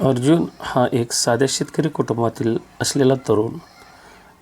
अर्जुन हा एक साध्या शेतकरी कुटुंबातील असलेला तरुण.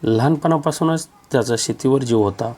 लहानपणापासूनच त्याचा शेतीवर जीव होता.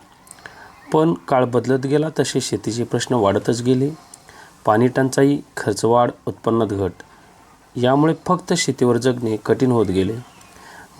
पण काळ बदलत गेला तसे शेतीचे प्रश्न वाढतच गेले. पाणी टंचाई खर्चवाढ उत्पन्नात घट यामुळे फक्त शेतीवर जगणे कठीण होत गेले.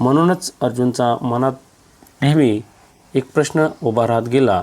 म्हणूनच अर्जुनचा मनात नेहमी एक प्रश्न उभा राहत गेला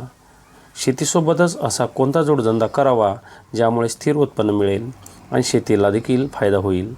शेतीसोबतच असा कोणता जोडधंदा करावा ज्यामुळे स्थिर उत्पन्न मिळेल आणि शेतीला देखील फायदा होईल?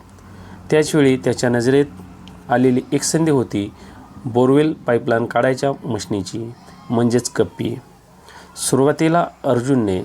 त्याचवेळी त्याच्या नजरेत आलेली एक संधी होती बोरवेल पाईपलाईन काढायच्या मशनीची म्हणजेच कप्पी. सुरुवातीला अर्जुनने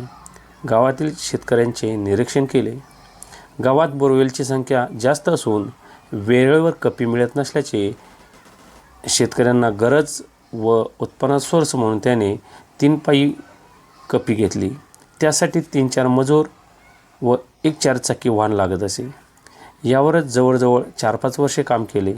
गावातील शेतकऱ्यांचे निरीक्षण केले. गावात बोरवेलची संख्या जास्त असून वेळेवर कप्पी मिळत नसल्याचे शेतकऱ्यांना गरज व उत्पन्न सोर्स म्हणून त्याने तीन पायी कप्पी घेतली. त्यासाठी तीन चार मजूर व एक चारचाकी वाहन लागत असे. यावरच जवळजवळ चार पाच वर्षे काम केले.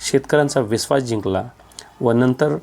शेतकऱ्यांचा विश्वास जिंकला व नंतर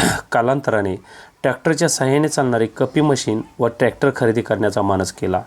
कालांतराने ट्रॅक्टरच्या सहाय्याने चालणारी कपी मशीन व ट्रॅक्टर खरेदी करण्याचा मानस केला.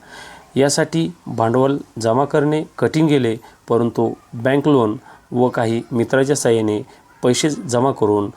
यासाठी भांडवल जमा करणे कठीण गेले परंतु बँक लोन व काही मित्राच्या सहाय्याने पैसे जमा करून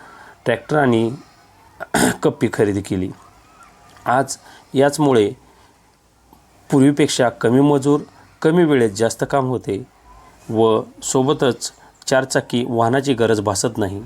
ट्रॅक्टर आणि कप्पी खरेदी केली. आज याचमुळे पूर्वीपेक्षा कमी मजूर कमी वेळेत जास्त काम होते. व सोबतच चारचाकी वाहनाची गरज भासत नाही.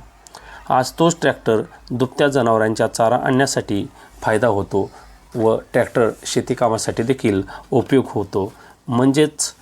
आज तोच ट्रॅक्टर दुभत्या जनावरांच्या चारा आणण्यासाठी फायदा होतो व ट्रॅक्टर शेतीकामासाठी देखील उपयोग होतो. म्हणजेच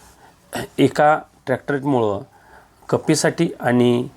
एका ट्रॅक्टरमुळं कप्पीसाठी आणि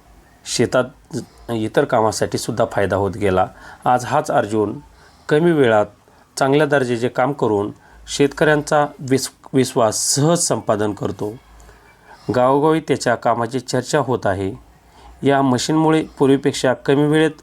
शेतात इतर कामासाठी सुद्धा फायदा होत गेला. आज हाच अर्जुन कमी वेळात चांगल्या दर्जाचे काम करून शेतकऱ्यांचा विस विश्वास सहज संपादन करतो. गावोगावी त्याच्या कामाची चर्चा होत आहे. या मशीनमुळे पूर्वीपेक्षा कमी वेळेत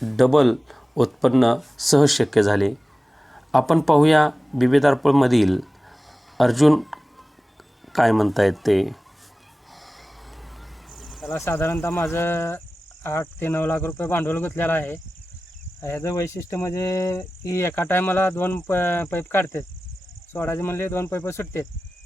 डबल उत्पन्न सहज शक्य झाले. आपण पाहूया बिबेदारपळमधील अर्जुन काय म्हणतायत ते? त्याला साधारणतः माझं आठ ते नऊ लाख रुपये भांडवल गुंतलेलं आहे. ह्याचं वैशिष्ट्य म्हणजे की एका टायमाला दोन प पाईप काढतात. सोडायचे म्हणले दोन पाईप सुटतात.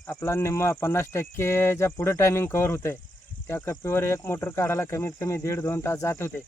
आपला निम्मा पन्नास टक्केच्या पुढं टायमिंग कवर होतं आहे त्या कप्पीवर एक मोटर काढायला कमीत कमी दीड दोन तास जात होते.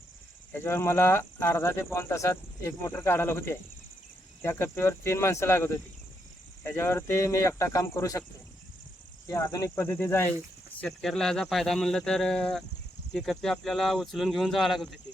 ह्याच्यावर मला अर्धा ते पाऊण तासात एक मोटर काढायला होते. त्या कप्पीवर तीन माणसं लागत होती. ह्याच्यावर ते मी एकटा काम करू शकतो. हे आधुनिक पद्धतीचं आहे. शेतकऱ्याला ह्याचा फायदा म्हणलं तर ती कप्पी आपल्याला उचलून घेऊन जावं लागत होती.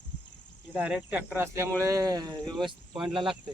ती डायरेक्ट ट्रॅक्टर असल्यामुळे व्यवस्थित पॉईंटला लागते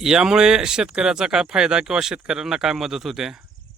यामुळे शेतकऱ्याचा काय फायदा किंवा शेतकऱ्यांना काय मदत होते?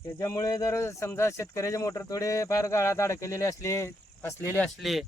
त्याच्यामुळे जर समजा शेतकऱ्याचे मोटर थोडे फार गाळात अडकलेले असले फसलेले असले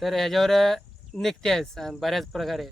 तर ह्याच्यावर निघते बऱ्याच प्रकारे.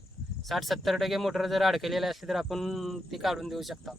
साठ सत्तर टक्के मोटर जर अडकलेले असले तर आपण ती काढून देऊ शकतो.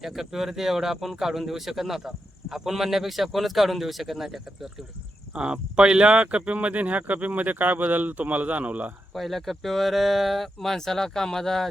त्या कप्पीवरती एवढं आपण काढून देऊ शकत नव्हता. आपण म्हणण्यापेक्षा कोणच काढून देऊ शकत नाही त्या कप्पीवर तेवढे. पहिल्या कपीमध्ये ह्या कपीमध्ये काय बदल तुम्हाला जाणवला? पहिल्या कप्प्यावर अं, माणसाला कामाचा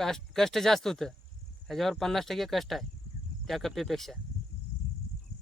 कष्ट कष्ट जास्त होतं. ह्याच्यावर पन्नास टक्के कष्ट आहे त्या कप्पीपेक्षा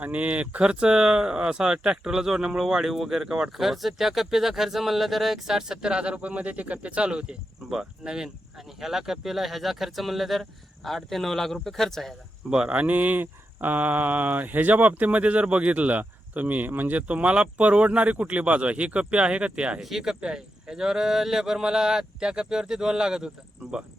आणि खर्च असा ट्रॅक्टरला जोडण्यामुळे वाढीव वगैरे काय वाटतं खर्च त्या कप्पीचा खर्च म्हणलं तर एक साठ सत्तर हजार रुपये ते कप्पे चालू होते. बर. नवीन. आणि ह्याला कप्पेला ह्याचा खर्च म्हणलं तर आठ ते नऊ लाख रुपये खर्च आहे ह्याचा बर. आणि अं, ह्याच्या बाबतीमध्ये जर बघितलं तुम्ही म्हणजे तुम्हाला परवडणारी कुठली बाजू आहे? ही कप्पी आहे का ते आहे? ही कप्पे आहे. ह्याच्यावर लेबर मला त्या कप्प्यावरती दोन लागत होतं. बर.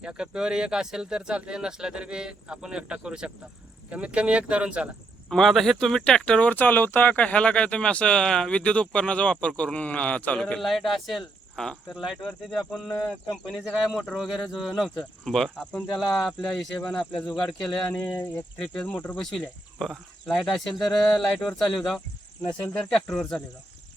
त्या कप्प्यावर एक असेल तर चालते नसला तरी बी आपण एकटा करू शकता. कमीत कमी एक धरून चाला. मग आता हे तुम्ही ट्रॅक्टरवर चालवता का ह्याला काय तुम्ही असं विद्युत उपकरणाचा वापर करून अं, चालू जर केलं? लाइट असेल हा. तर लाइट वरती आपण कंपनीचं काय मोटर वगैरे जो नव्हतं बर. आपण त्याला आपल्या हिशेबाने आपल्या जुगाड केलं आणि एक थ्री फेज मोटर बसविली आहे. बर. लाइट असेल तर लाईटवर चालू जाव नसेल तर ट्रॅक्टरवर चालू जाव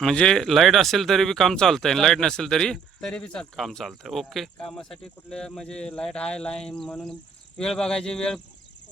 म्हणजे लाइट असेल तरी बी काम चालतंय लाइट नसेल तरी तरी बी चालतं काम चालतंय. ओके. कामासाठी कुठले म्हणजे लाइट आहे लाईन म्हणून वेळ बघायची वेळ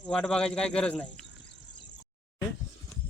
वाट बघायची काही गरज नाही.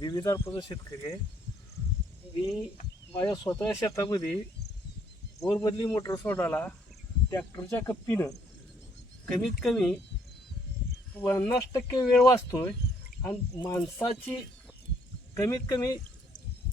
विविधार्पचा शेतकरी आहे. मी माझ्या स्वतः शेतामध्ये बोरबदली मोटर सोडायला ट्रॅक्टरच्या कप्पीनं कमीत कमी पन्नास टक्के वेळ वाचतोय आणि माणसाची कमीत कमी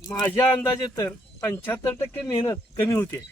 माझ्या अंदाजे तर पंच्याहत्तर टक्के मेहनत कमी होते.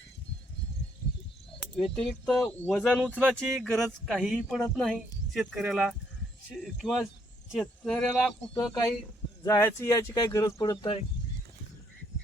व्यतिरिक्त वजन उचलाची गरज काहीही पडत नाही. शेतकऱ्याला शे- किंवा शेतकऱ्याला कुठं काही जायची यायची काही गरज पडत नाही.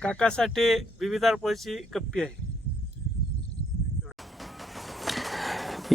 काकासाठी विविधार्पची कप्पी आहे.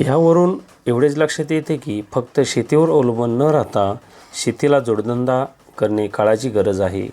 ह्यावरून एवढेच लक्षात येते की फक्त शेतीवर अवलंबून न राहता शेतीला जोडधंदा करणे काळाची गरज आहे.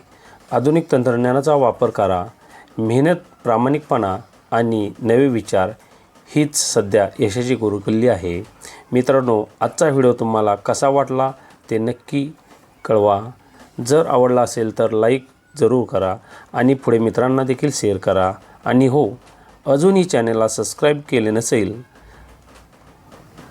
आधुनिक तंत्रज्ञानाचा वापर करा. मेहनत प्रामाणिकपणा आणि नवे विचार हीच सध्या यशाची गुरुकिल्ली आहे. मित्रांनो आजचा व्हिडिओ तुम्हाला कसा वाटला ते नक्की कळवा. जर आवडला असेल तर लाईक जरूर करा आणि पुढे मित्रांना देखील शेअर करा. आणि हो अजूनही चॅनलला सबस्क्राईब केले नसेल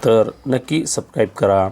तर नक्की सबस्क्राईब करा.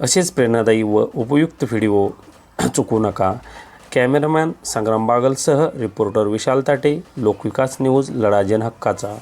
असेच प्रेरणादायी व उपयुक्त व्हिडिओ चुकू नका. कॅमेरामॅन संग्राम बागलसह रिपोर्टर विशाल ताटे लोकविकास न्यूज लढा जनहक्काचा